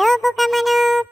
বোকা মানব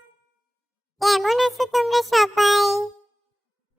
কেমন আছো তোমরা সবাই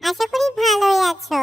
আশা করি ভালোই আছো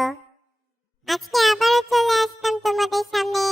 আজকে আবারও চলে আসলাম তোমাদের সামনে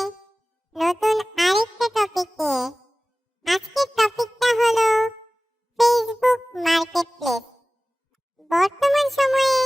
নতুন আরেকটা টপিকে আজকের টপিকটা হলো ফেসবুক মার্কেট প্লেস বর্তমান সময়ে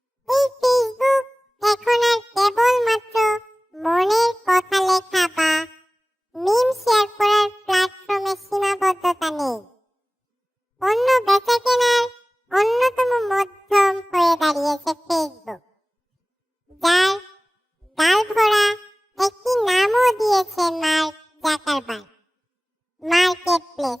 মার্কেট প্লেস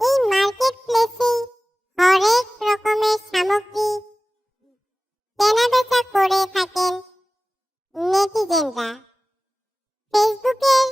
এই মার্কেট প্লেসেই হরেক রকমের সামগ্রী কেনাবেচা করে থাকেন নেটিজেনরা। ফেসবুকের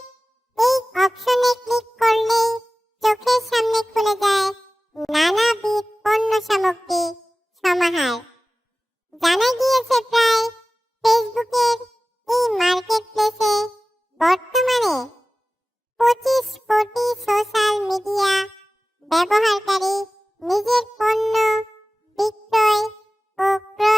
এই অপশনে ক্লিক করলেই চোখের সামনে খুলে যায় নানাবিধ পণ্য সামগ্রী সমাহার। জানা গিয়েছে প্রায় ফেসবুকের এই মার্কেট বর্তমানে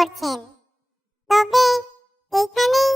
করছেন। তবে এখানেই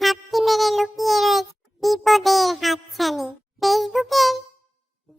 ঘাপটি মেরে লুকিয়ে রয়েছে বিপদের হাতছানি। ফেসবুকের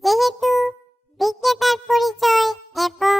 যেহেতু বিক্রেতার পরিচয় এবং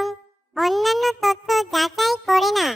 অন্যান্য তথ্য যাচাই করে না,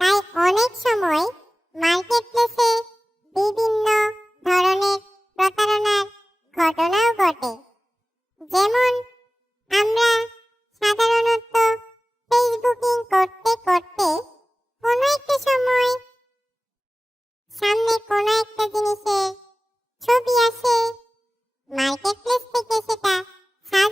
তাই অনেক সময় মার্কেট প্লেসে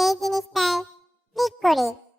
আমরা সেই জিনিসটায় ক্লিক করি তারপর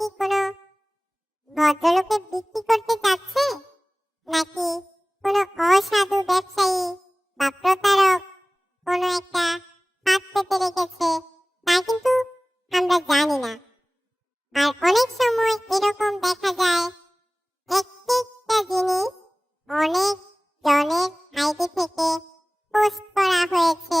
করা হয়েছে।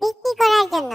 বিক্রি করার জন্য।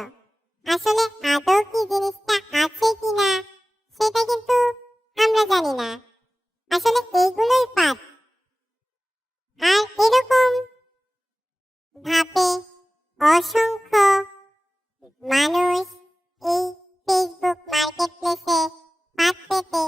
আসলে আদৌ কি জিনিসটা আছে সেটা কিন্তু আমরা জানি না। আসলে এইগুলোই ফাঁদ আর এরকম ভাবে অসংখ্য মানুষ এই ফেসবুক মার্কেট প্লেসে ফাঁদ পেতে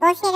বসে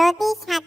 যদি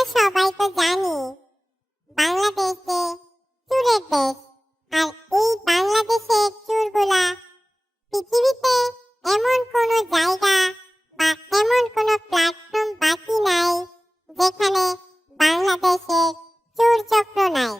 আমরা সবাই তো জানি, বাংলাদেশে চুরের দেশ। আর এই বাংলাদেশের চুরগুলা পৃথিবীতে এমন কোনো জায়গা বা এমন কোনো প্ল্যাটফর্ম বাকি নাই যেখানে বাংলাদেশের চোর চক্র নাই।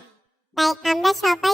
তাই আমরা সবাই